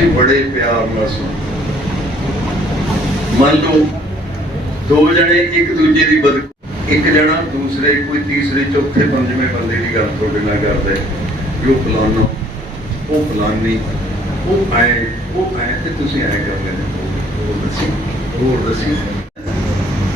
ਤੁਸੀਂ ਬੜੇ ਪਿਆਰ ਨਾਲ ਸੁਣੋ ਮੰਨ ਲਓ, ਦੋ ਜਣੇ ਇੱਕ ਦੂਜੇ ਦੀ ਬਦ ਇੱਕ ਜਣਾ ਦੂਸਰੇ, ਕੋਈ ਤੀਸਰੇ, ਚੌਥੇ, ਪੰਜਵੇਂ ਬੰਦੇ ਦੀ ਗੱਲ ਤੁਹਾਡੇ ਨਾਲ ਕਰਦਾ ਹੈ ਵੀ ਫਲਾਨਾ, ਉਹ ਫਲਾਨੀ, ਉਹ ਆਏ ਉਹ ਆਏ ਤੇ ਤੁਸੀਂ ਆਏ ਕਰ ਲੈਂਦੇ ਹੋ। ਦੱਸੀ, ਹੋਰ ਦੱਸੀ।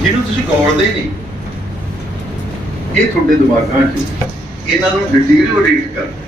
ਜਿਹਨੂੰ ਤੁਸੀਂ ਗੌਲਦੇ ਹੀ ਨਹੀਂ, ਇਹ ਤੁਹਾਡੇ ਦਿਮਾਗਾਂ 'ਚ ਇਹਨਾਂ ਨੂੰ ਡਿਟੀਰੀਓਰੇਟ ਕਰਦੇ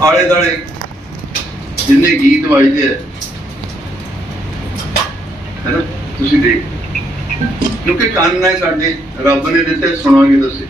ਆਲੇ ਦਾਲੇ ਜਿੰਨੇ ਗੀਤ ਵੱਜਦੇ ਆ, ਹੈਨਾ? ਤੁਸੀਂ ਦੇਖ। ਕਿਉਂਕਿ ਕੰਨ ਹੈ ਸਾਡੇ, ਰੱਬ ਨੇ ਦਿੱਤੇ, ਸੁਣਾਂਗੇ ਦੱਸੇ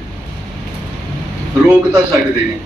ਰੋਕ ਤਾਂ ਸਕਦੇ ਨੇ।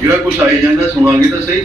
ਜਿਹੜਾ ਕੁਝ ਆਈ ਜਾਂਦਾ, ਸੁਣਾਂਗੇ ਤਾਂ ਸਹੀ।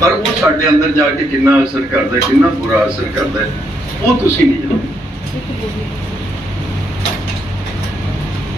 ਪਰ ਉਹ ਸਾਡੇ ਅੰਦਰ ਜਾ ਕੇ ਕਿੰਨਾ ਅਸਰ ਕਰਦਾ, ਕਿੰਨਾ ਬੁਰਾ ਅਸਰ ਕਰਦਾ, ਉਹ ਤੁਸੀਂ ਨਹੀਂ ਜਾਣਦੇ।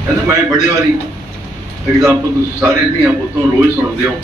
ਕਹਿੰਦਾ ਮੈਂ ਬੜੇ ਵਾਰੀ ਐਗਜ਼ਾਮਪਲ ਤੁਸੀਂ ਸਾਰੇ ਧੀਆਂ ਪੁੱਤੋਂ ਰੋਜ਼ ਸੁਣਦੇ ਹੋ।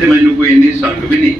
ਤੇ ਮੈਨੂੰ ਕੋਈ ਇੰਨੀ ਸੰਗ ਵੀ ਨਹੀਂ।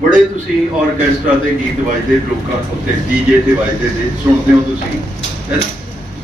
ਬੜੇ ਤੁਸੀਂ ਆਰਕੈਸਟਰਾ ਤੇ ਗੀਤ ਵੱਜਦੇ, ਲੋਕਾਂ ਉੱਤੇ ਡੀਜੇ ਤੇ ਵੱਜਦੇ ਦੇ ਸੁਣਦੇ ਹੋ ਤੁਸੀਂ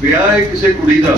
ਵਿਆਹ ਹੈ ਕਿਸੇ ਕੁੜੀ ਦਾ।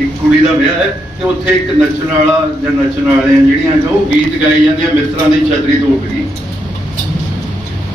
ਇੱਕ ਕੁੜੀ ਦਾ ਵਿਆਹ ਹੈ ਤੇ ਉੱਥੇ ਇੱਕ ਨੱਚਣ ਵਾਲਾ ਜਾਂ ਨੱਚਣ ਵਾਲੇ ਜਿਹੜੀਆਂ ਉਹ ਗੀਤ ਗਾਏ ਜਾਂਦੇ ਆ ਮਿੱਤਰਾਂ ਦੀ ਛਤਰੀ ਤੋਂ ਉੱਠ ਗਈ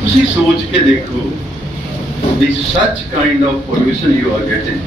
ਤੁਸੀਂ ਸੋਚ ਕੇ ਦੇਖੋ ਸੱਚ such kind of pollution you are getting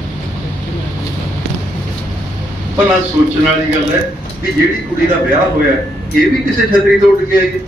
ਭਲਾ ਸੋਚਣ ਵਾਲੀ ਗੱਲ ਹੈ। ਕਿ ਜਿਹੜੀ ਕੁੜੀ ਦਾ ਵਿਆਹ ਹੋਇਆ ਇਹ ਵੀ ਕਿਸੇ ਛਤਰੀ ਤੋਂ ਉੱਡ ਕੇ ਆਈ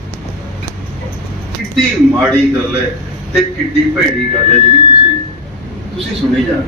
ਕਿੱਡੀ ਮਾੜੀ ਗੱਲ ਹੈ ਤੇ ਕਿੱਡੀ ਭੈੜੀ ਗੱਲ ਹੈ ਜਿਹੜੀ ਤੁਸੀਂ ਤੁਸੀਂ ਸੁਣੀ ਜਾ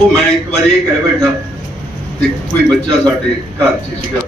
ਉਹ ਮੈਂ ਇੱਕ ਵਾਰੀ ਇਹ ਕਹਿ ਬੈਠਾ ਤੇ ਕੋਈ ਬੱਚਾ ਸਾਡੇ ਘਰ 'ਚ ਸੀਗਾ।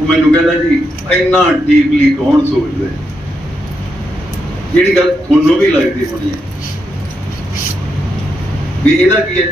ਉਹ ਮੈਨੂੰ ਕਹਿੰਦਾ ਜੀ, ਇੰਨਾ ਡੀਪਲੀ ਕੌਣ ਸੋਚਦਾ ਜਿਹੜੀ ਗੱਲ ਤੁਹਾਨੂੰ ਵੀ ਲੱਗਦੀ ਹੋਣੀ ਹੈ। ਵੀ ਇਹਦਾ ਕੀ ਹੈ?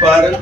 ਪਰ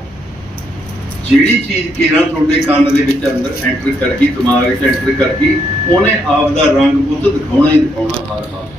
ਜਿਹੜੀ ਚੀਜ਼ ਕਿਰਾਂ ਤੁਹਾਡੇ ਕੰਨ ਦੇ ਵਿੱਚ ਅੰਦਰ ਐਂਟਰ ਕਰ ਗਈ ਦਿਮਾਗ ਵਿੱਚ ਐਂਟਰ ਕਰ ਗਈ ਉਹਨੇ ਆਪ ਦਾ ਰੰਗ ਬੁੱਧ ਦਿਖਾਉਣਾ ਹੀ ਦਿਖਾਉਣਾ ਹਰ ਹਾਲ।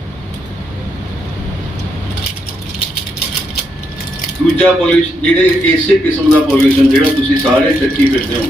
ਦੂਜਾ ਪੋਲਿਊਸ਼ਨ ਜਿਹੜੇ ਇਸੇ ਕਿਸਮ ਦਾ ਪੋਲਿਊਸ਼ਨ ਜਿਹੜਾ ਤੁਸੀਂ ਸਾਰੇ ਚੱਕੀ ਫਿਰਦੇ ਹੋ।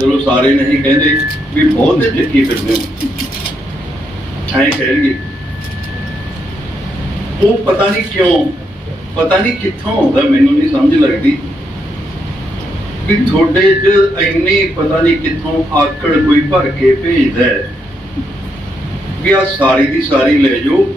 ਚਲੋ ਸਾਰੇ ਨਹੀਂ ਕਹਿੰਦੇ ਵੀ ਬਹੁਤ ਚੱਕੀ ਫਿਰਦੇ ਹੋ। ਐਂ ਕਹਿ ਲਈਏ। ਉਹ ਪਤਾ ਨਹੀਂ ਕਿਉਂ, ਪਤਾ ਨਹੀਂ ਕਿੱਥੋਂ ਆਉਂਦਾ, ਮੈਨੂੰ ਨਹੀਂ ਸਮਝ ਲੱਗਦੀ। ਵੀ ਤੁਹਾਡੇ 'ਚ ਇੰਨੀ ਪਤਾ ਨਹੀਂ ਕਿੱਥੋਂ ਆਕੜ ਕੋਈ ਭਰ ਕੇ ਭੇਜਦਾ ਹੈ। ਵੀ ਆ ਸਾਰੀ ਦੀ ਸਾਰੀ ਲੈ ਜਾਓ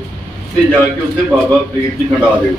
ਤੇ ਜਾ ਕੇ ਉੱਥੇ ਬਾਬਾ ਫਰੀਦ ਜੀ ਖੰਡਾ ਦਿਓ।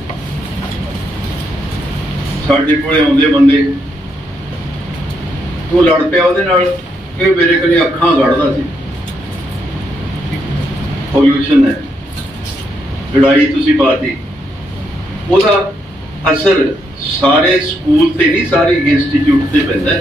ਸਾਡੇ ਕੋਲੇ ਆਉਂਦੇ ਬੰਦੇ ਤੂੰ ਲੜ ਪਿਆ ਉਹਦੇ ਨਾਲ ਕਿ ਮੇਰੇ ਕੋਲੇ ਅੱਖਾਂ ਗੜਦਾ ਸੀ। ਪੋਲਿਊਸ਼ਨ ਹੈ। ਲੜਾਈ ਤੁਸੀਂ ਪਾਤੀ। ਉਹਦਾ ਅਸਰ ਸਾਰੇ ਸਕੂਲ ਤੇ ਨਹੀਂ, ਸਾਰੇ ਇੰਸਟੀਚਿਊਟ ਤੇ ਪੈਂਦਾ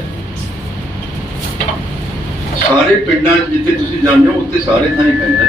ਸਾਰੇ ਪਿੰਡਾਂ ਜਿੱਥੇ ਤੁਸੀਂ ਜਾਂਦੇ ਹੋ, ਉੱਥੇ ਸਾਰੇ ਥਾਂ ਹੀ ਪੈਂਦਾ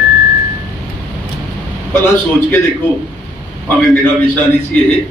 ਭਲਾ ਸੋਚ ਕੇ ਦੇਖੋ, ਭਾਵੇਂ ਮੇਰਾ ਵਿਸ਼ਾ ਨਹੀਂ ਸੀ ਇਹ,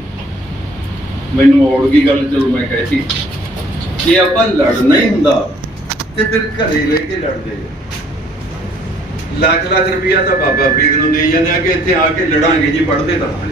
ਮੈਨੂੰ ਔੜ ਗਈ ਗੱਲ ਚਲੋ ਮੈਂ ਕਹਿਤੀ ਜੇ ਆਪਾਂ ਲੜਨਾ ਹੀ ਹੁੰਦਾ, ਤੇ ਫਿਰ ਘਰੇ ਲੈ ਕੇ ਲੜਦੇ ਲੱਖ ਲੱਖ ਰੁਪਈਆ ਤਾਂ ਬਾਬਾ ਫਰੀਦ ਨੂੰ ਦੇ ਜਾਂਦੇ ਆ ਕਿ ਇੱਥੇ ਆ ਕੇ ਲੜਾਂਗੇ ਜੀ ਪੜਦੇ ਤਾਂ ਹਾਂ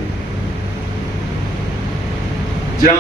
ਜਾਂ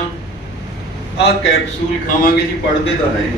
ਆ ਕੈਪਸੂਲ ਖਾਵਾਂਗੇ ਜੀ ਪੜਦੇ ਤਾਂ ਹੈ।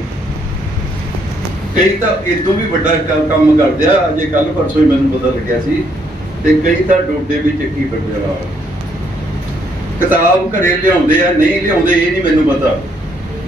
ਕਈ ਤਾਂ ਇਦੋਂ ਵੀ ਵੱਡਾ ਕੰਮ ਕਰਦੇ ਆ, ਅਜੇ ਕੱਲ ਪਰਸੋਂ ਹੀ ਮੈਨੂੰ ਪਤਾ ਲੱਗਿਆ ਸੀ ਤੇ ਕਈ ਤਾਂ ਡੋਡੇ ਵੀ ਚੱਕੀ ਫਿਰਦੇ ਆ। ਕਿਤਾਬ ਘਰੇ ਲਿਆਉਂਦੇ ਆ, ਨਹੀਂ ਲਿਆਉਂਦੇ ਇਹ ਨਹੀਂ ਮੈਨੂੰ ਪਤਾ।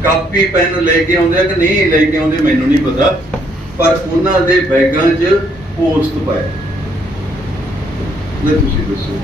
ਕਾਪੀ, ਪੈਨ ਲੈ ਕੇ ਆਉਂਦੇ ਆ ਕਿ ਨਹੀਂ ਲੈ ਕੇ ਆਉਂਦੇ ਮੈਨੂੰ ਨਹੀਂ ਪਤਾ, ਪਰ ਉਹਨਾਂ ਦੇ ਬੈਗਾਂ 'ਚ ਪੋਸਟ ਪਾਇਆ। ਲੈ ਤੁਸੀਂ ਦੱਸੋ।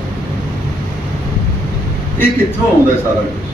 ਇਹ ਕਿੱਥੋਂ ਆਉਂਦਾ ਸਾਰਾ ਕੁਝ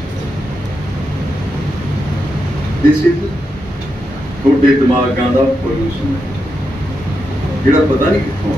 ਦਿਸ ਇਜ਼ ਤੁਹਾਡੇ ਦਿਮਾਗਾਂ ਦਾ ਪੋਲੂਸ਼ਨ ਜਿਹੜਾ ਪਤਾ ਨਹੀਂ ਕਿੱਥੋਂ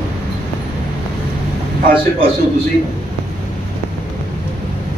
ਆਸੇ ਪਾਸੋਂ ਤੁਸੀਂ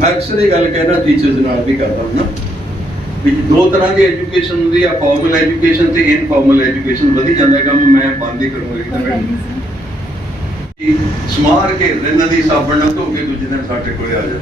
ਮੈਂ ਅਕਸਰ ਇਹ ਗੱਲ ਕਹਿਣਾ ਟੀਚਰਸ ਨਾਲ ਵੀ ਕਰਦਾ ਹਾਂ ਵੀ ਦੋ ਤਰ੍ਹਾਂ ਦੀ ਐਜੂਕੇਸ਼ਨ ਹੁੰਦੀ ਆ ਫਾਰਮਲ ਐਜੂਕੇਸ਼ਨ ਤੇ ਇਨਫਾਰਮਲ ਐਜੂਕੇਸ਼ਨ ਵਧੀ ਜਾਂਦਾ ਕੰਮ ਮੈਂ ਬੰਦ ਹੀ ਕਰੂੰਗਾ ਇੱਕ ਤਾਂ ਸਮਾਰ ਕੇ ਰਿੰਨ ਦੀ ਸਾਬਣ ਨਾਲ ਧੋ ਕੇ ਦੂਜੇ ਦਿਨ ਸਾਡੇ ਕੋਲੇ ਆ ਜਾਂਦਾ।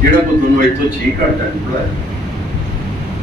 ਜਿਹੜਾ ਕੋ ਤੁਹਾਨੂੰ ਇੱਥੋਂ 6 ਘੰਟਾ ਪੜਾਇਆ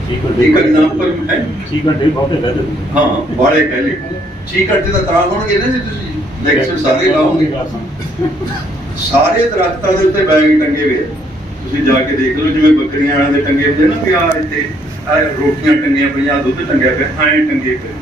ਠੀਕ ਇੱਕ ਐਗਜ਼ਾਮਪਲ ਹੈ। ਠੀਕ ਘੰਟੇ ਬਹੁਤੇ ਕਹਿ ਦਿੰਦੇ ਹਾਂ ਵਾਲੇ ਕਹਿ ਲਏ। 6 ਘੰਟੇ ਤਾਂ ਤਾਂ ਹੋਣਗੇ ਨਾ ਜੇ ਤੁਸੀਂ। ਲੈਕਚਰ ਸਾਰੇ ਲਾਓਗੇ। ਸਾਰੇ ਦਰਖਤਾਂ ਦੇ ਉੱਤੇ ਬੈਗ ਟੰਗੇ ਹੋਏ। ਤੁਸੀਂ ਜਾ ਕੇ ਦੇਖ ਲਓ ਜਿਵੇਂ ਬੱਕਰੀਆਂ ਵਾਲਿਆਂ ਦੇ ਟੰਗੇ ਹੁੰਦੇ ਨਾ ਕਿ ਆ ਇੱਥੇ ਆ ਰੋਟੀਆਂ ਟੰਗੀਆਂ ਪਈਆਂ ਦੁੱਧ ਟੰਗਿਆ ਪਿਆ ਐਂ ਟੰਗੇ ਪਏ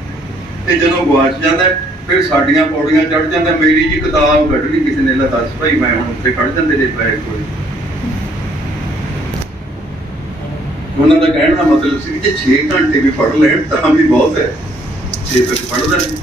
ਤੇ ਜਦੋਂ ਗਵਾਚ ਜਾਂਦਾ ਹੈ, ਫਿਰ ਸਾਡੀਆਂ ਪੌੜੀਆਂ ਚੜ ਜਾਂਦਾ। ਮੇਰੀ ਜੀ ਕਿਤਾਬ ਕੱਢ ਲਈ ਕਿਸੇ ਨੇ ਲਾ ਦੱਸ ਭਾਈ ਮੈਂ ਹੁਣ ਉੱਥੇ ਖੜ ਜਾਂਦੇ ਨੇ ਬੈਗ ਕੋਲ। ਉਹਨਾਂ ਦਾ ਕਹਿਣ ਦਾ ਮਤਲਬ ਸੀ ਕਿ 6 ਘੰਟੇ ਵੀ ਪੜ੍ਹ ਲੈਣ ਤਾਂ ਵੀ ਬਹੁਤ ਹੈ। 6 ਤੱਕ ਪੜ੍ਹਦਾ ਨਹੀਂ।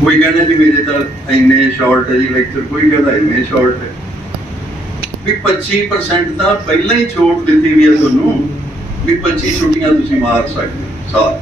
ਕੋਈ ਕਹਿੰਦਾ ਜੀ ਮੇਰੇ ਤਾਂ ਇੰਨੇ ਸ਼ਾਰਟ ਹੈ ਜੀ ਲੈਕਚਰ ਕੋਈ ਕਹਿੰਦਾ ਇੰਨੇ ਸ਼ਾਰਟ ਹੈ। ਵੀ 25% ਤਾਂ ਪਹਿਲਾਂ ਹੀ ਛੋਟ ਦਿੱਤੀ ਵੀ ਹੈ ਤੁਹਾਨੂੰ, ਵੀ 25 ਛੁੱਟੀਆਂ ਤੁਸੀਂ ਮਾਰ ਸਕਦੇ ਹੋ, ਸਾਲ।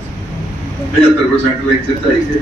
75% ਲੈਕਚਰ ਚਾਹੀਦੇ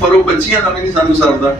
ਪਰ ਉਹ ਬੱਚੀਆਂ ਦਾ ਵੀ ਨਹੀਂ ਸਾਨੂੰ ਸਰਦਾ।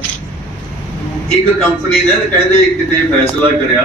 ਇੱਕ ਕੰਪਨੀ ਨੇ ਕਹਿੰਦੇ ਕਿਤੇ ਫੈਸਲਾ ਕਰਿਆ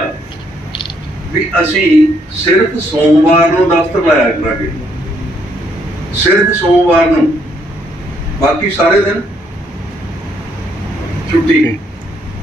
ਵੀ ਅਸੀਂ ਸਿਰਫ ਸੋਮਵਾਰ ਨੂੰ ਦਫ਼ਤਰ ਲਾਇਆ ਕਰਾਂਗੇ। ਸਿਰਫ ਸੋਮਵਾਰ ਨੂੰ। ਬਾਕੀ ਸਾਰੇ ਦਿਨ ਛੁੱਟੀ।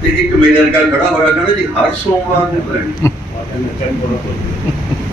ਤੇ ਇੱਕ ਮੇਰੇ ਵਰਗਾ ਖੜਾ ਹੋਇਆ ਕਹਿੰਦਾ ਜੀ ਹਰ ਸੋਮਵਾਰ ਨੂੰ ਲੈਣੀ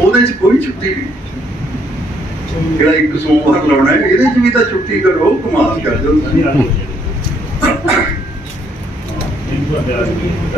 ਉਹਦੇ 'ਚ ਕੋਈ ਛੁੱਟੀ ਨਹੀਂ। ਜਿਹੜਾ ਇੱਕ ਸੋਮਵਾਰ ਲਾਉਣਾ ਹੈ ਇਹਦੇ 'ਚ ਵੀ ਤਾਂ ਛੁੱਟੀ ਕਰੋ ਕਮਾਲ ਕਰ ਦਿਓ।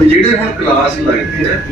ਜਿਹੜੇ ਹੁਣ ਕਲਾਸ ਲੱਗਦੀ ਹੈ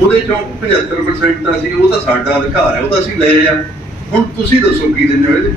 ਉਹਦੇ ਚੋਂ 75% ਤਾਂ ਸੀ, ਉਹ ਤਾਂ ਸਾਡਾ ਅਧਿਕਾਰ ਹੈ, ਉਹ ਤਾਂ ਅਸੀਂ ਲੈ ਆ। ਹੁਣ ਤੁਸੀਂ ਦੱਸੋ ਕੀ ਦਿੰਦੇ ਹੋ ਇਹਦੇ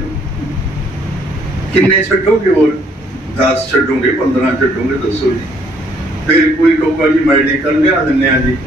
ਕਿੰਨੇ ਛੱਡੋਗੇ ਹੋਰ? 10 ਛੱਡੋਗੇ 15 ਛੱਡੋਗੇ, ਦੱਸੋ ਜੀ। ਫਿਰ ਕੋਈ ਕਹੂਗਾ ਜੀ ਮੈਡੀਕਲ ਲਿਆ ਦਿੰਨੇ ਆ ਜੀ।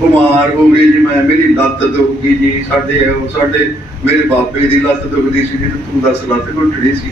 ਬਿਮਾਰ ਹੋ ਗਏ ਜੀ ਮੈਂ, ਮੇਰੀ ਲੱਤ ਦੁਖਦੀ ਜੀ, ਸਾਡੇ ਉਹ ਸਾਡੇ, ਮੇਰੇ ਬਾਪੇ ਦੀ ਲੱਤ ਦੁਖਦੀ ਸੀ ਜੀ ਤੂੰ ਦੱਸ ਲੱਤ ਘੁੱਟਣੀ ਸੀ।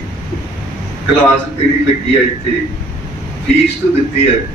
ਕਲਾਸ ਤੇਰੀ ਲੱਗੀ ਆ ਇੱਥੇ। ਫੀਸ ਤੂੰ ਦਿੱਤੀ ਹੈ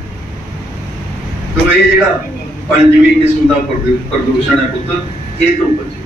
ਤੋ ਇਹ ਜਿਹੜਾ ਪੰਜਵੀਂ ਕਿਸਮ ਦਾ ਪ੍ਰਦੂ- ਪ੍ਰਦੂਸ਼ਣ ਹੈ ਪੁੱਤ, ਇਹ ਤੋਂ ਬਚੇ।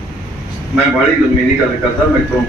ਮੈਂ ਬਾਹਲੀ ਲੰਮੀ ਨਹੀਂ ਗੱਲ ਕਰਦਾ, ਮੇਰੇ ਤੋਂ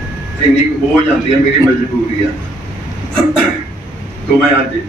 ਇੰਨੀ ਕੁ ਹੋ ਜਾਂਦੀ ਹੈ, ਮੇਰੀ ਮਜਬੂਰੀ ਆ ਤੋ ਮੈਂ ਅੱਜ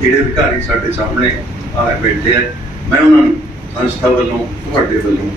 ਜਿਹੜੇ ਅਧਿਕਾਰੀ ਸਾਡੇ ਸਾਹਮਣੇ ਆ ਬੈਠੇ ਆ, ਮੈਂ ਉਹਨਾਂ ਨੂੰ ਸੰਸਥਾ ਵੱਲੋਂ, ਤੁਹਾਡੇ ਵੱਲੋਂ,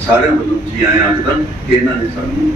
ਸਾਰਿਆਂ ਵੱਲੋਂ ਜੀ ਆਇਆਂ ਆਖਦਾ ਕਿ ਇਹਨਾਂ ਨੇ ਸਾਨੂੰ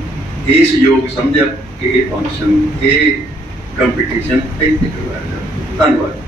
ਇਸ ਯੋਗ ਸਮਝਿਆ ਕਿ ਇਹ ਫੰਕਸ਼ਨ ਇਹ ਕੰਪੀਟੀਸ਼ਨ ਇੱਥੇ ਕਰਵਾਇਆ ਜਾਵੇ। ਧੰਨਵਾਦ।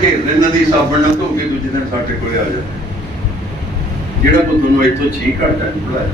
ਕਿ ਨਦੀ ਸਾਬਣ ਨਾਲ ਧੋ ਕੇ ਦੂਜੇ ਦਿਨ ਸਾਡੇ ਕੋਲੇ ਆ ਜਾ। ਜਿਹੜਾ ਕੋ ਤੁਹਾਨੂੰ ਇੱਥੋਂ ਛੀ ਘੰਟਾ ਪੜਾਇਆ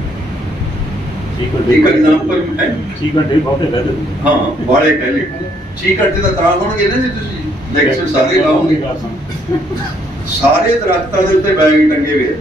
ਇੱਕ ਐਗਜ਼ਾਮਪਲ ਹੈ। ਠੀਕ ਘੰਟੇ ਬਹੁਤ ਹੈ ਕਹਿੰਦੇ ਹਾਂ ਵਾਲੇ ਕਹਿ ਲੈ ਛੀ ਘੰਟੇ ਦਾ ਤਾਂ ਹੋਣਗੇ ਨਾ ਜੇ ਤੁਸੀਂ। ਲੈਕਚਰ ਸਾਰੇ ਲਾਓਗੇ। ਸਾਰੇ ਦਰਖਤਾਂ ਦੇ ਉੱਤੇ ਬੈਗ ਟੰਗੇ ਹੋਏ।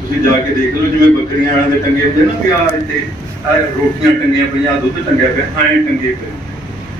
ਤੁਸੀਂ ਜਾ ਕੇ ਦੇਖ ਲਓ ਜਿਵੇਂ ਬੱਕਰੀਆਂ ਵਾਲਿਆਂ ਦੇ ਟੰਗੇ ਹੁੰਦੇ ਨਾ ਆ ਇੱਥੇ ਆ ਰੋਟੀਆਂ ਟੰਗੀਆਂ ਪਈਆਂ ਦੁੱਧ ਟੰਗਿਆ ਪਿਆ ਐਂ ਟੰਗੇ ਪਏ।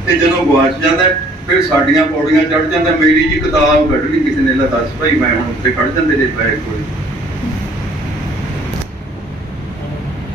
ਤੇ ਜਦੋਂ ਗਵਾਚ ਜਾਂਦਾ ਹੈ, ਫਿਰ ਸਾਡੀਆਂ ਪੌੜੀਆਂ ਚੜ ਜਾਂਦਾ, ਮੇਰੀ ਜੀ ਕਿਤਾਬ ਕੱਢ ਕਿਸੇ ਨੇ, ਲਾ ਦੱਸ ਭਾਈ, ਮੈਂ ਹੁਣ ਉੱਥੇ ਖੜ ਜਾਂਦੇ ਨੇ ਬੈਗ ਕੋਲ।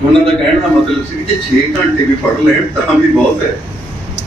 ਉਹਨਾਂ ਦਾ ਕਹਿਣ ਦਾ ਮਤਲਬ ਸੀ ਕਿ 6 ਘੰਟੇ ਵੀ ਪੜ੍ਹ ਲੈਣ, ਤਾਂ ਵੀ ਬਹੁਤ ਹੈ।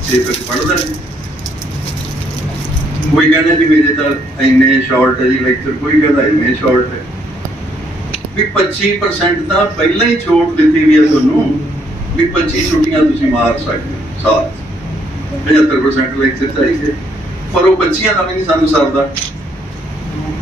6 ਤੱਕ ਪੜ੍ਹਦਾ ਨਹੀਂ ਕੋਈ ਕਹਿੰਦਾ ਜੀ ਮੇਰੇ ਤਾਂ ਇੰਨੇ ਸ਼ਾਰਟ ਹੈ ਜੀ ਲੈਕਚਰ ਕੋਈ ਕਹਿੰਦਾ ਇੰਨੇ ਸ਼ਾਰਟ ਹੈ। ਵੀ 25% ਤਾਂ ਪਹਿਲਾਂ ਹੀ ਛੋਟ ਦਿੱਤੀ ਵੀ ਹੈ ਤੁਹਾਨੂੰ, ਵੀ 25 ਛੁੱਟੀਆਂ ਤੁਸੀਂ ਮਾਰ ਸਕਦੇ ਹੋ, ਸਾਲ। 75% ਲੈਕਚਰ ਚਾਹੀਦੇ ਪਰ ਉਹ ਬੱਚੀਆਂ ਵੀ ਨਹੀਂ ਸਾਨੂੰ ਸਰਦਾ।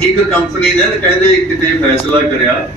ਇੱਕ ਕੰਪਨੀ ਨੇ ਕਹਿੰਦੇ ਕਿਤੇ ਫੈਸਲਾ ਕਰਿਆ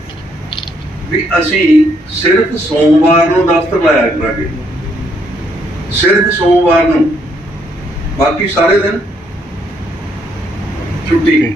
ਵੀ ਅਸੀਂ ਸਿਰਫ ਸੋਮਵਾਰ ਨੂੰ ਦਫ਼ਤਰ ਲਾਇਆ ਕਰਾਂਗੇ। ਸਿਰਫ ਸੋਮਵਾਰ ਨੂੰ। ਬਾਕੀ ਸਾਰੇ ਦਿਨ ਛੁੱਟੀ।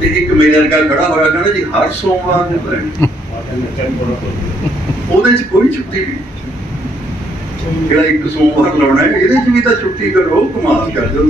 ਤੇ ਇੱਕ ਮੇਰੇ ਵਰਗਾ ਖੜਾ ਹੋਇਆ ਕਹਿੰਦਾ ਜੀ ਹਰ ਸੋਮਵਾਰ ਨੂੰ ਲੈਣੀ ਉਹਦੇ 'ਚ ਕੋਈ ਛੁੱਟੀ ਨਹੀਂ। ਜਿਹੜਾ ਇੱਕ ਸੋਮਵਾਰ ਲਾਉਣਾ ਹੈ, ਇਹਦੇ 'ਚ ਵੀ ਤਾਂ ਛੁੱਟੀ ਕਰੋ, ਕਮਾਲ ਕਰ ਦਿਓ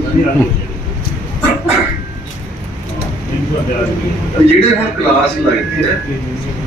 ਜਿਹੜੇ ਹੁਣ ਕਲਾਸ ਲੱਗਦੀ ਹੈ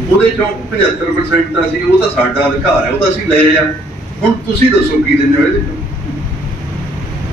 ਉਹਦੇ ਚੋਂ 75% ਤਾਂ ਸੀ, ਉਹ ਤਾਂ ਸਾਡਾ ਅਧਿਕਾਰ ਹੈ, ਉਹ ਤਾਂ ਅਸੀਂ ਲੈ ਆ। ਹੁਣ ਤੁਸੀਂ ਦੱਸੋ ਕੀ ਦਿੰਦੇ ਹੋ ਇਹਦੇ ਚੋਂ?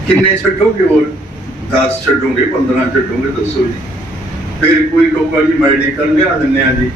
ਕਿੰਨੇ ਛੱਡੋਗੇ ਹੋਰ? 10 ਛੱਡੋਗੇ 15 ਛੱਡੋਗੇ, ਦੱਸੋ ਜੀ। ਫਿਰ ਕੋਈ ਲੋਕਾਂ ਜੀ ਮੈਡੀਕਲ ਲਿਆ ਦਿੰਨੇ ਆ ਜੀ।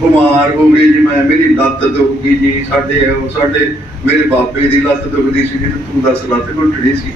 ਬਿਮਾਰ ਹੋ ਗਏ ਜੀ ਮੈਂ, ਮੇਰੀ ਲੱਤ ਦੁਖਦੀ ਜੀ, ਸਾਡੇ ਸਾਡੇ, ਮੇਰੇ ਬਾਪੇ ਦੀ ਲੱਤ ਦੁਖਦੀ ਸੀ ਜੀ ਤੂੰ ਦੱਸ ਲੱਤ ਘੁੱਟਣੀ ਸੀ।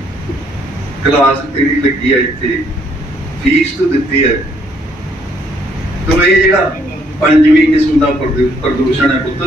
ਕਲਾਸ ਤੇਰੀ ਲੱਗੀ ਆ ਇੱਥੇ, ਫੀਸ ਤੂੰ ਦਿੱਤੀ ਹੈ ਤੋ ਇਹ ਜਿਹੜਾ ਪੰਜਵੀਂ ਕਿਸਮ ਦਾ ਪ੍ਰਦੂਸ਼ਣ ਹੈ ਪੁੱਤ,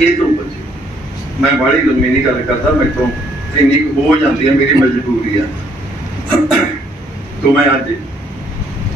ਇਹ ਤੋਂ ਬਚੇ। ਮੈਂ ਬਾਹਲੀ ਲੰਮੀ ਨਹੀਂ ਗੱਲ ਕਰਦਾ ਮੇਰੇ ਤੋਂ ਇੰਨੀ ਕੁ ਹੋ ਜਾਂਦੀ ਹੈ ਮੇਰੀ ਮਜਬੂਰੀ ਆ। ਤੋ ਮੈਂ ਅੱਜ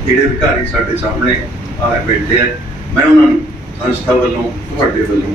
ਜਿਹੜੇ ਅਧਿਕਾਰੀ ਸਾਡੇ ਸਾਹਮਣੇ ਆ ਬੈਠੇ ਆ, ਮੈਂ ਉਹਨਾਂ ਨੂੰ ਸੰਸਥਾ ਵੱਲੋਂ ਤੁਹਾਡੇ ਵੱਲੋਂ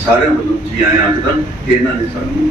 ਸਾਰਿਆਂ ਵੱਲੋਂ ਜੀ ਆਇਆਂ ਆਖਦਾ ਇਹਨਾਂ ਨੇ ਸਾਨੂੰ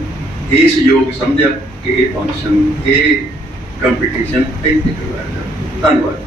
ਇਸ ਯੋਗ ਸਮਝਿਆ ਕਿ ਇਹ ਫੰਕਸ਼ਨ ਇਹ ਕੰਪੀਟੀਸ਼ਨ ਇੱਥੇ ਕਰਵਾਇਆ ਜਾਵੇ। ਧੰਨਵਾਦ।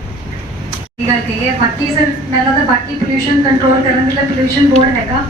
ਇਹ ਗੱਲ ਕਹੀ ਹੈ ਬਾਕੀ ਸਰ ਮੈਨੂੰ ਲੱਗਦਾ ਬਾਕੀ ਪੋਲੂਸ਼ਨ ਕੰਟਰੋਲ ਕਰਨ ਦੇ ਲਈ ਪੋਲੂਸ਼ਨ ਬੋਰਡ ਹੈਗਾ।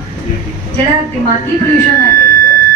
ਜਿਹੜਾ ਦਿਮਾਗੀ pollution ਹੈ,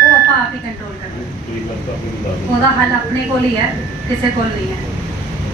ਉਹ ਆਪਾਂ ਆਪ ਹੀ ਕੰਟਰੋਲ ਕਰਨਾ ਉਹਦਾ ਹੱਲ ਆਪਣੇ ਕੋਲ ਹੀ ਹੈ ਕਿਸੇ ਕੋਲ ਨਹੀਂ ਹੈ।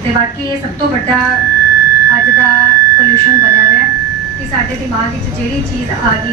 ਤੇ ਬਾਕੀ ਇਹ ਸਭ ਤੋਂ ਵੱਡਾ ਅੱਜ ਦਾ ਪੋਲੂਸ਼ਨ ਬਣਿਆ ਹੋਇਆ ਹੈ। ਕਿ ਸਾਡੇ ਦਿਮਾਗ ਵਿੱਚ ਜਿਹੜੀ ਚੀਜ਼ ਆ ਗਈ,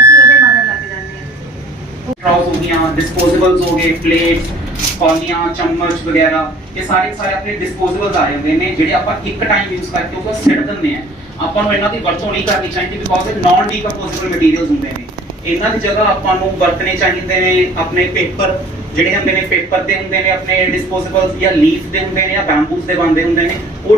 ਅਸੀਂ ਉਹਦੇ ਮਗਰ ਲੱਗ ਜਾਂਦੇ ਹਾਂ। ਟਰਾਉਸ ਹੋ ਗਈਆਂ ਡਿਸਪੋਜ਼ੇਬਲਸ ਹੋ ਗਏ ਪਲੇਟਸ ਕੌਲੀਆਂ, ਚਮਚ ਵਗੈਰਾ, ਇਹ ਸਾਰੇ ਸਾਰੇ ਆਪਣੇ ਡਿਸਪੋਜ਼ੇਬਲਸ ਆ ਜਾਂਦੇ ਨੇ, ਜਿਹੜੇ ਆਪਾਂ ਇੱਕ ਟਾਈਮ ਯੂਜ਼ ਕਰਕੇ ਉਹਨੂੰ ਸਿੱਟ ਦਿੰਦੇ ਆ ਆਪਾਂ ਨੂੰ ਇਹਨਾਂ ਦੀ ਵਰਤੋਂ ਨਹੀਂ ਕਰਨੀ ਚਾਹੀਦੀ ਬਿਕੋਜ਼ ਇਹ ਨਾਨ ਡੀਕੰਪੋਜ਼ੇਬਲ ਮਟੀਰੀਅਲਸ ਹੁੰਦੇ ਨੇ। ਇਹਨਾਂ ਦੀ ਜਗ੍ਹਾ ਆਪਾਂ ਨੂੰ ਵਰਤਨੇ ਚਾਹੀਦੇ ਨੇ ਆਪਣੇ ਪੇਪਰ ਜਿਹੜੇ ਹੁੰਦੇ ਨੇ ਪੇਪਰ ਦੇ ਹੁੰਦੇ ਨੇ, ਆਪਣੇ ਡਿਸਪੋਜ਼ੇਬਲਸ ਜਾਂ ਲੀਫ ਦੇ ਹੁੰਦੇ ਨੇ ਜਾਂ ਬੈਂਬੂਸ ਦੇ ਬੰਦੇ ਹੁੰਦੇ ਨੇ, ਉਹ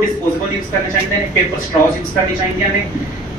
ਡਿਸਪੋਜ਼ੇਬਲ ਯੂਜ਼ ਕਰਨੇ ਚਾਹੀਦੇ ਨੇ ਪੇਪਰ ਸਟ੍ਰॉਸ ਯੂਜ਼ ਕਰਨੀ ਚਾਹੀਦੀਆਂ ਨੇ।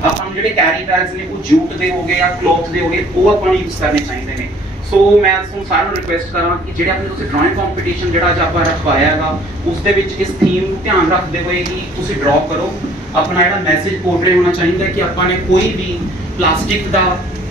ਆਪਾਂ ਨੂੰ ਜਿਹੜੇ ਕੈਰੀ ਬੈਗਸ ਨੇ, ਉਹ ਜੂਟ ਦੇ ਹੋਗੇ ਜਾਂ ਕਲੋਥ ਦੇ ਹੋਗੇ ਉਹ ਆਪਾਂ ਨੂੰ ਯੂਜ਼ ਕਰਨੇ ਚਾਹੀਦੇ ਨੇ। ਸੋ ਮੈਂ ਤੁਹਾਨੂੰ ਸਾਰਿਆਂ ਨੂੰ ਰਿਕੁਐਸਟ ਕਰਾਂ ਕਿ ਜਿਹੜੇ ਆਪਣੇ ਤੁਸੀਂ ਡਰਾਇੰਗ ਕੰਪੀਟੀਸ਼ਨ ਜਿਹੜਾ ਅੱਜ ਆਪਾਂ ਰਖਵਾਇਆ ਹੈਗਾ, ਉਸ ਦੇ ਵਿੱਚ ਇਸ ਥੀਮ ਨੂੰ ਧਿਆਨ ਰੱਖਦੇ ਹੋਏ ਕਿ ਤੁਸੀਂ ਡਰਾਅ ਕਰੋ। ਆਪਣਾ ਜਿਹੜਾ ਮੈਸੇਜ ਪੋਰਟਰੇ ਹੋਣਾ ਚਾਹੀਦਾ ਹੈ ਕਿ ਆਪਾਂ ਨੇ ਕੋਈ ਵੀ ਪਲਾਸਟਿਕ ਦਾ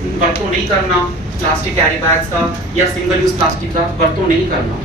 ਵਰਤੋਂ ਨਹੀਂ ਕਰਨਾ ਪਲਾਸਟਿਕ ਕੈਰੀ ਬੈਗਸ ਦਾ ਜਾਂ ਸਿੰਗਲ ਯੂਜ਼ ਪਲਾਸਟਿਕ ਦਾ ਵਰਤੋਂ ਨਹੀਂ ਕਰਨਾ।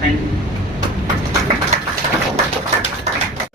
ਥੈਂਕ ਯੂ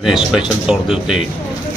ਨੇ ਸਪੈਸ਼ਲ ਤੌਰ ਦੇ ਉੱਤੇ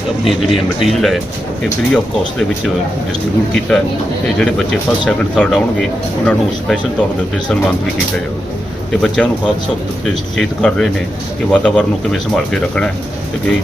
ਆਪਣੀ ਜਿਹੜੀ ਮਟੀਰੀਅਲ ਹੈ, ਇਹ ਫ੍ਰੀ ਆਫ ਕਾਸਟ ਦੇ ਵਿੱਚ ਡਿਸਟ੍ਰੀਬਿਊਟ ਕੀਤਾ ਹੈ ਤੇ ਜਿਹੜੇ ਬੱਚੇ ਫਸਟ ਸੈਕੰਡ ਥਰਡ ਆਉਣਗੇ, ਉਹਨਾਂ ਨੂੰ ਸਪੈਸ਼ਲ ਤੌਰ ਦੇ ਉੱਤੇ ਸਨਮਾਨਿਤ ਵੀ ਕੀਤਾ ਜਾਊਗਾ। ਤੇ ਬੱਚਿਆਂ ਨੂੰ ਖਾਸ ਤੌਰ ਤੇ ਸੁਚੇਤ ਕਰ ਰਹੇ ਨੇ ਕਿ ਵਾਤਾਵਰਨ ਨੂੰ ਕਿਵੇਂ ਸੰਭਾਲ ਕੇ ਰੱਖਣਾ ਹੈ। ਤੇ ਕਿ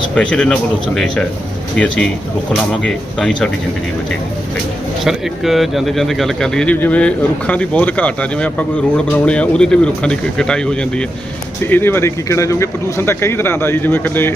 ਸਪੈਸ਼ਲ ਇਹਨਾਂ ਵੱਲੋਂ ਸੰਦੇਸ਼ ਹੈ ਕਿ ਅਸੀਂ ਰੁੱਖ ਲਾਵਾਂਗੇ ਤਾਂ ਹੀ ਸਾਡੀ ਜ਼ਿੰਦਗੀ ਬਚੇਗੀ। ਸਰ ਇੱਕ ਜਾਂਦੇ ਜਾਂਦੇ ਗੱਲ ਕਰ ਲਈਏ ਜੀ ਜਿਵੇਂ ਰੁੱਖਾਂ ਦੀ ਬਹੁਤ ਘਾਟ ਆ ਜਿਵੇਂ ਆਪਾਂ ਕੋਈ ਰੋਡ ਬਣਾਉਣੇ ਆ ਉਹਦੇ ਤੇ ਵੀ ਰੁੱਖਾਂ ਦੀ ਕਟਾਈ ਹੋ ਜਾਂਦੀ ਹੈ। ਤੇ ਇਹਦੇ ਬਾਰੇ ਕੀ ਕਹਿਣਾ ਚਾਹੋਗੇ? ਪ੍ਰਦੂਸ਼ਣ ਤਾਂ ਕਈ ਤਰ੍ਹਾਂ ਦਾ ਜੀ ਜਿਵੇਂ ਇਕੱਲੇ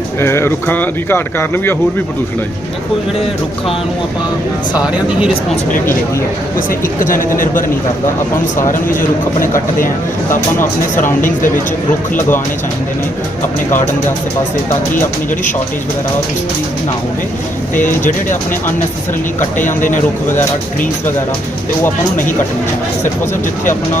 ਰੁੱਖਾਂ ਦੀ ਘਾਟ ਕਾਰਨ ਵੀ ਆ ਹੋਰ ਵੀ ਪ੍ਰਦੂਸ਼ਣ ਆ ਜੀ। ਦੇਖੋ ਜਿਹੜੇ ਰੁੱਖਾਂ ਨੂੰ ਆਪਾਂ ਸਾਰਿਆਂ ਦੀ ਹੀ ਰਿਸਪੌਂਸਿਬਿਲਿਟੀ ਹੈਗੀ ਹੈ। ਕਿਸੇ ਇੱਕ ਜਣੇ ਤੇ ਨਿਰਭਰ ਨਹੀਂ ਕਰਦਾ। ਆਪਾਂ ਨੂੰ ਸਾਰਿਆਂ ਨੂੰ ਵੀ ਜੇ ਰੁੱਖ ਆਪਣੇ ਕੱਟਦੇ ਆ ਤਾਂ ਆਪਾਂ ਨੂੰ ਆਪਣੇ ਸਰਾਊਂਡਿੰਗਸ ਦੇ ਵਿੱਚ ਰੁੱਖ ਲਗਵਾਉਣੇ ਚਾਹੀਦੇ ਨੇ ਆਪਣੇ ਗਾਰਡਨ ਦੇ ਆਸ-ਪਾਸੇ ਤਾਂ ਕਿ ਆਪਣੀ ਜਿਹੜੀ ਸ਼ਾਰਟੇਜ ਵਗੈਰਾ ਉਹ ਉਸਦੀ ਨਾ ਹੋਵੇ। ਤੇ ਜਿਹੜੇ ਜਿਹੜੇ ਆਪਣੇ ਅਨਨੈਸੈਸਰੀਲੀ ਕੱਟੇ ਜਾਂਦੇ ਨੇ, ਰੁੱਖ ਵਗੈਰਾ ਟਰੀਜ਼ ਵਗੈਰਾ, ਤੇ ਉਹ ਆਪਾਂ ਨੂੰ ਨਹੀਂ ਕੱਟਣੇ ਸਿਰਫ ਔਰ ਸਿਰਫ ਜਿੱਥੇ ਆਪਣਾ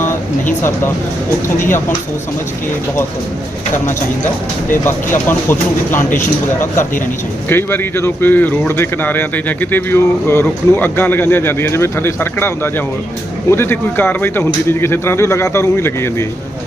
ਨਹੀਂ ਸਰਦਾ, ਉੱਥੋਂ ਦੀ ਹੀ ਆਪਾਂ ਨੂੰ ਸੋਚ ਸਮਝ ਕੇ ਬਹੁਤ ਕਰਨਾ ਚਾਹੀਦਾ। ਤੇ ਬਾਕੀ ਆਪਾਂ ਨੂੰ ਖੁਦ ਨੂੰ ਵੀ ਪਲਾਂਟੇਸ਼ਨ ਵਗੈਰਾ ਕਰਦੀ ਰਹਿਣੀ ਚਾਹੀਦੀ। ਕਈ ਵਾਰੀ ਜਦੋਂ ਕੋਈ ਰੋਡ ਦੇ ਕਿਨਾਰਿਆਂ ਤੇ ਜਾਂ ਕਿਤੇ ਵੀ ਉਹ ਰੁੱਖ ਨੂੰ ਅੱਗਾਂ ਲਗਾਈਆਂ ਜਾਂਦੀਆਂ, ਜਿਵੇਂ ਥੱਲੇ ਸਰਕੜਾ ਹੁੰਦਾ ਜਾਂ ਹੋਰ, ਉਹਦੇ ਤੇ ਕੋਈ ਕਾਰਵਾਈ ਤਾਂ ਹੁੰਦੀ ਨਹੀਂ ਜੀ, ਕਿਸੇ ਤਰ੍ਹਾਂ ਦੀ ਉਹ ਲਗਾਤਾਰ ਉਹੀ ਲੱਗੀ ਜਾਂਦੀ ਹੈ ਜੀ।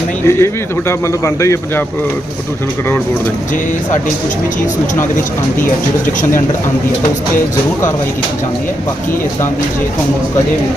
ਨਹੀਂ ਇਹ ਇਹ ਵੀ ਤੁਹਾਡਾ ਮਤਲਬ ਬਣਦਾ ਹੀ ਹੈ ਪੰਜਾਬ ਪ੍ਰਦੂਸ਼ਣ ਕੰਟਰੋਲ ਬੋਰਡ ਦਾ ਜੀ। ਸਾਡੀ ਕੁਝ ਵੀ ਚੀਜ਼ ਸੂਚਨਾ ਦੇ ਵਿੱਚ ਆਂਦੀ ਹੈ ਜੁਰਿਸਡਿਕਸ਼ਨ ਦੇ ਅੰਡਰ ਆਂਦੀ ਹੈ ਤਾਂ ਉਸ ਤੇ ਜ਼ਰੂਰ ਕਾਰਵਾਈ ਕੀਤੀ ਜਾਂਦੀ ਹੈ ਬਾਕੀ ਇਦਾਂ ਦੀ ਜੇ ਤੁਹਾਨੂੰ ਕਦੇ ਵੀ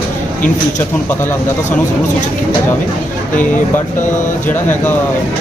ਇਨ ਫਿਊਚਰ ਤੁਹਾਨੂੰ ਪਤਾ ਲੱਗਦਾ ਤਾਂ ਸਾਨੂੰ ਜ਼ਰੂਰ ਸੂਚਿਤ ਕੀਤਾ ਜਾਵੇ ਤੇ ਬਟ ਜਿਹੜਾ ਹੈਗਾ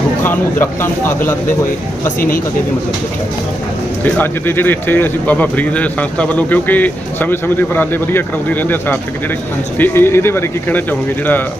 ਰੁੱਖਾਂ ਨੂੰ ਦਰਖਤਾਂ ਨੂੰ ਅੱਗ ਲੱਗਦੇ ਹੋਏ ਅਸੀਂ ਨਹੀਂ ਕਦੇ ਵੀ ਮਤਲਬ ਦੇਖਿਆ ਤੇ ਅੱਜ ਦੇ ਜਿਹੜੇ ਇੱਥੇ ਅਸੀਂ ਬਾਬਾ ਫਰੀਦ ਸੰਸਥਾ ਵੱਲੋਂ ਕਿਉਂਕਿ ਸਮੇਂ-ਸਮੇਂ ਦੇ ਉਪਰਾਲੇ ਵਧੀਆ ਕਰਾਉਂਦੇ ਰਹਿੰਦੇ ਆ ਸਾਰਥਕ ਜਿਹੜੇ। ਤੇ ਇਹ ਇਹਦੇ ਬਾਰੇ ਕੀ ਕਹਿਣਾ ਚਾਹੋਗੇ ਜਿਹੜਾ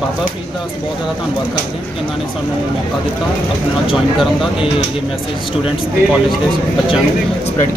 ਬਾਬਾ ਫਰੀਦ ਦਾ ਅਸੀਂ ਬਹੁਤ ਜ਼ਿਆਦਾ ਧੰਨਵਾਦ ਕਰਦੇ ਹਾਂ। ਕਿ ਇਹਨਾਂ ਨੇ ਸਾਨੂੰ ਮੌਕਾ ਦਿੱਤਾ ਆਪਣੇ ਨਾਲ ਜੁਆਇਨ ਕਰਨ ਦਾ ਤੇ ਇਹ ਮੈਸੇਜ ਸਟੂਡੈਂਟਸ ਕਾਲਜ ਦੇ ਬੱਚਿਆਂ ਨੂੰ ਸਪਰੈਡ